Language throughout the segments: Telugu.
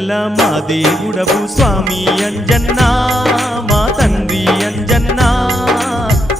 మహిమలు మా దేవుడవు స్వామి అంజన్నా మా తండ్రి అంజన్నా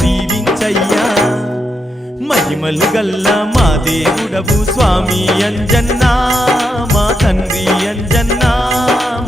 దీవించయ్యా మహిమలు గల్ల మా దేవుడవు స్వామి అంజన్నా మా తండ్రి అంజన్నా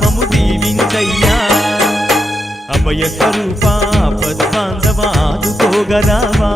మము దీవించయ్యా. అభయ స్వరూప పద్మాంధవ ఆదుకోగరావా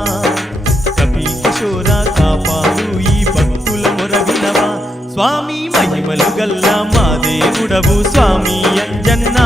కపి కిశోర కాపాడు ఈ భక్తుల మొరవినవా స్వామి మహిమలు గల్ల మా దేవుడవు స్వామి అంజన్నా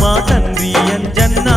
మా తండ్రి అంజన్నా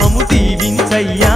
మము దీవించయ్యా.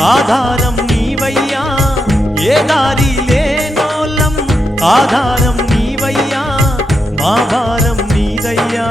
ఆధారం నీవయ్యా ఏ దారి లేనోళ్ళం. ఆధారం నీవయ్యా మా భారం నీదయ్యా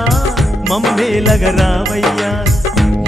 మమ్మేలగరావయ్యా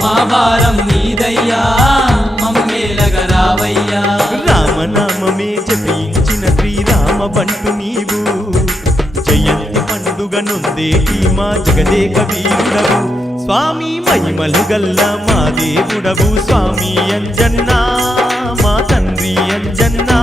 మా భారం నీదయ్యా మమ్మేలగరావయ్యా రామనామమే జపించిన శ్రీరామ బంటు నీవు. జయంతి పండుగ నొందేటి మా జగదేక వీరుడవు. స్వామి మహిమలు గల్ల మా దేవుడవు స్వామి అంజన్నా మా తండ్రి అంజన్నా.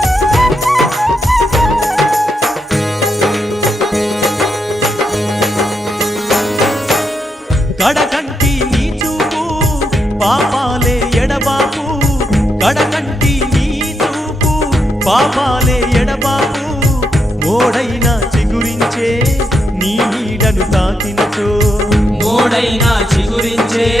తాకినచో. మోడైనా చిగురించే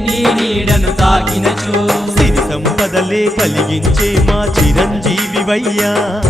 నీ నీడను తాకినచో. సిరి సంపదలే కలిగించే మా చిరంజీవివయ్యా.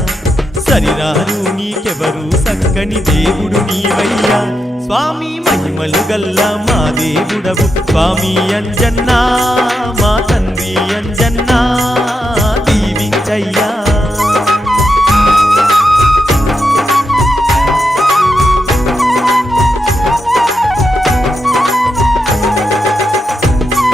సరిరారు నీకెవరు సక్కని దేవుడు నీవయ్యా. స్వామి మహిమలు గల్ల మా దేవుడవు. స్వామి అంజన్నా మా తండ్రి అంజన్నా.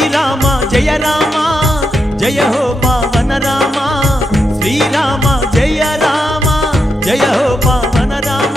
శ్రీరామ జయ రామ జయ హో పావన రామ శ్రీరామ జయ రామ జయ హో పావన రామ.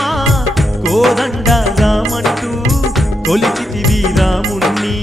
కోదండ రామంటూ కొలిచితివి రాముణ్ణి.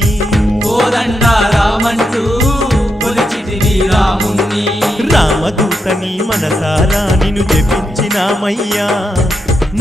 కోదండ రామంటూ కొలిచితివి రాముణ్ణి. రామదూతని మనసారా నిన్ను జపించినామయ్యా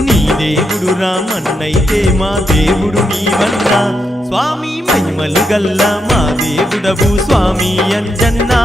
నీ దేవుడు రామన్నైతే మా దేవుడు నీవన్నా. స్వామి మహిమలు గల్ల మా దేవుడవు స్వామి అంజన్నా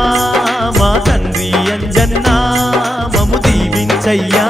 మా తండ్రి అంజన్నా మము దీవించయ్యా.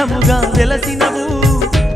అందముగా వెలసినవు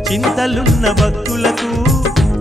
చింతలున్న భక్తులకు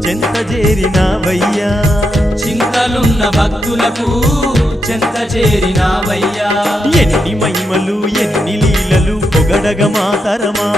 చెంత చేరినావయ్యా. చింతలున్న భక్తులకు చెంత చేరినావయ్యా. ఎన్ని మహిమలు ఎన్ని లీలలు పొగడగ మాతరమా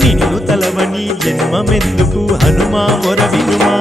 నిన్ను తలవని జన్మమెందుకు హనుమా మొరవినుమా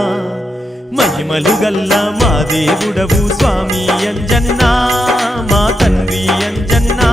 మహిమలు గల్ల మా దేవుడవు స్వామి అంజన్నా మా తండ్రి అంజన్నా.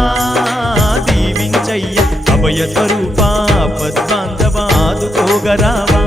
అభయ స్వరూప పద్మాంధవ ఆదుకోగరావా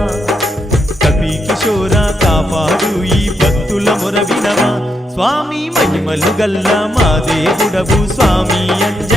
కపి కిశోర కాపాడు ఈ భక్తుల మొరవినవా స్వామి మహిమలు గల్ల మా దేవుడవు స్వామి అంజన్నా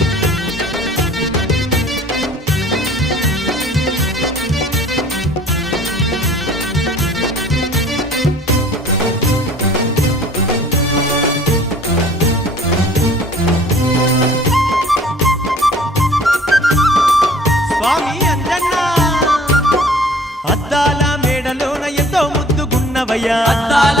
ముద్దుగున్నవయ్యా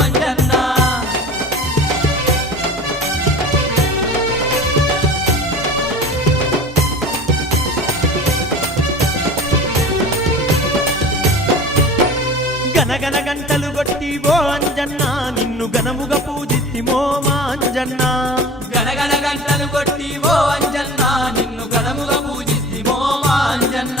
ఓ అంజన్న నిన్ను గణముగా పూజిస్తిమో మా అంజన్న.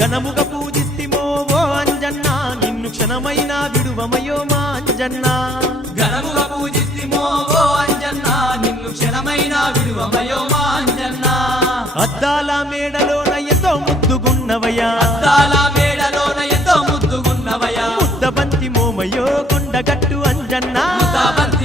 గనముగా పూజిత్తిమో ఓ అంజన్న నిన్ను క్షణమైన విడువమయో మా అంజన్న. గణముగా పూజిస్తిమో ఓ అంజన్న నిన్ను క్షణమైన విడువమయో మా అంజన్న. అద్దాల మేడలోన ఎంతో ముద్దుగున్నవయ్యా. అద్దాల మేడలోన ఎంతో ముద్దుగున్నవయ్యా. ముద్దబంతి మోమయ్యో కొండగట్టు అంజన్న. ముద్దబంతి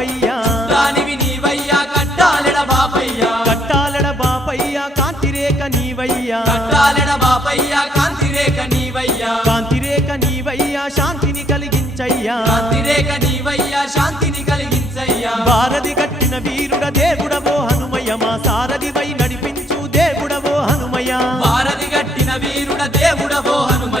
కాంతిరేక నీవయ్యా. కట్టాలెడ బాపయ్యా కాంతిరేక నీవయ్యా. కాంతిరేక నీవయ్యా శాంతిని కలిగించయ్యా. కాంతిరేక నీవయ్యా శాంతిని కలిగించయ్యా. భారతి కట్టిన వీరుడ దేవుడవో హనుమయ్య మా సారథివై నడిపించు దేవుడవో హనుమయ్య. భారతి గట్టిన వీరుడ దేవుడవో హనుమయ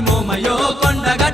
మోమయో కొండగట్టు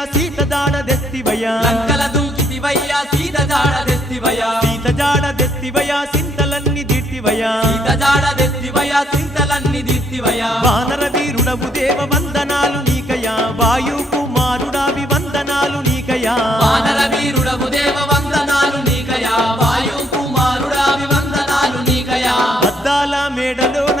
సీత దాడ దెస్తివయ్యా లంకల దూకితివయ్యా సీత జాడ తెస్తివయ్యా సీత జాడ దెస్తివయ్యా సింతలన్నీ దీర్తివయ్యా. సీత జాడ తెస్తివయ్యా సింతలన్నీ దిత్తివయ్యా వానర వీరుడవు దేవ వందనాలు నీకయా వాయు కుమారుడావి వందనాలు నీకయా వానర వీరుడవు దేవ వందనాలు నీకయా వాయు కుమారుడా వందనాలు నీకయా అద్దాల మేడలోన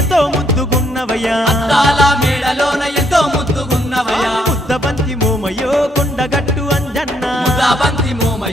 ఎంతో ముద్దుగున్నవయ్యా.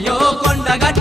కొండగట్టు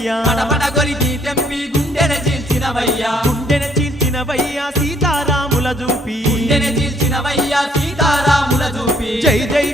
చీల్చినవయ్యా తెంపి గుండెన చీల్చినవయ్యా. గుండెన చీల్చినవయ్యా సీతారాముల చూపి గుండెన చీల్చినవయ్యా సీతారాముల చూపి జై జై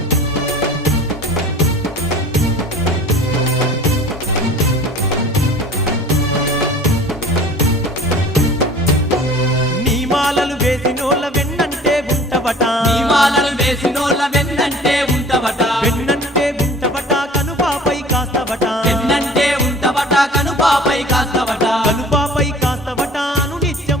కనుపాపై కాస్తవట కనుపాపై కాస్తబట అను నిత్యం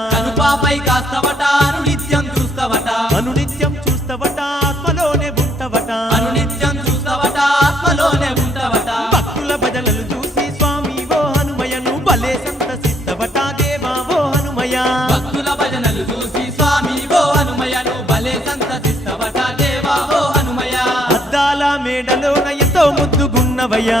కనుపాపై కాస్తవట అను నిత్యం చూస్తవట అను నిత్యం చూస్తబట ఆత్మలోనే ఉంటబట. అనునిత్యం చూస్తవట ఆత్మలోనే ఉంటవట భక్తుల భజనలు చూసి స్వామి ఓ హనుమయను భలే సంతసిస్తబట. దేవా ఓ హనుమయ భక్తుల భజనలు చూసి స్వామి ఓ హనుమయను భలే సంతతిస్తవట దేవా ఓ హనుమయ అద్దాల మేడలోన ఎంతో ముద్దుగున్నవయ్యా.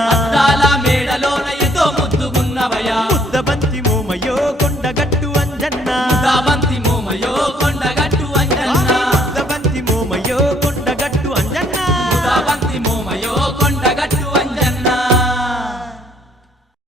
అద్దాల మేడలోన భయా